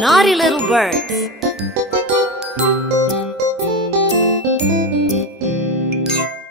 little birds.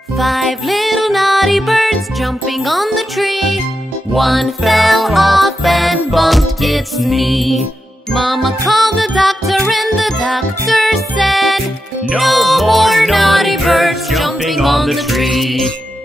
Five little naughty birds jumping on the tree. One fell off and bumped its knee. Mama called the doctor and the doctor said, No more naughty birds jumping on the tree.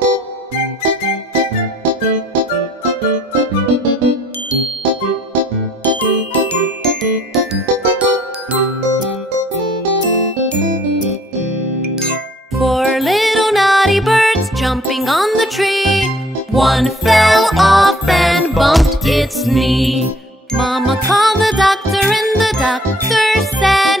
Tree. One fell off and bumped its knee. Mama called the doctor and the doctor said,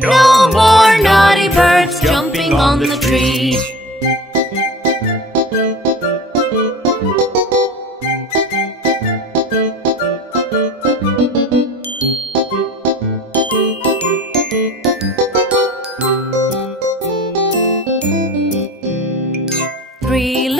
No more naughty birds jumping on the tree. Three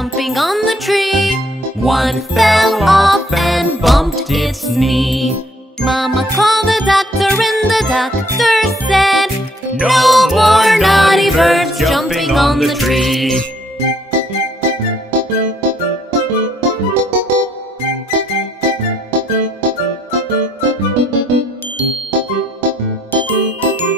jumping on the tree. One fell off and bumped its knee. Mama called the doctor and the doctor said, No more naughty birds jumping on the tree.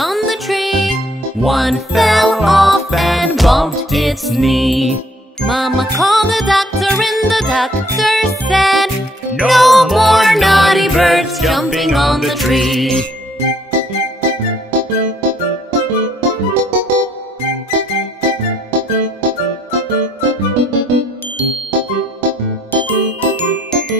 On the tree. One fell off and bumped its knee. Mama called the doctor and the doctor said, No more naughty birds jumping on the tree.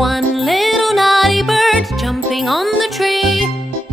One little naughty bird jumping on the tree.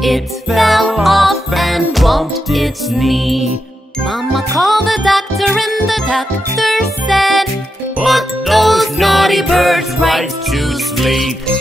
It fell off and bumped its knee. Mama called the doctor and the doctor said, Put those naughty birds right to sleep.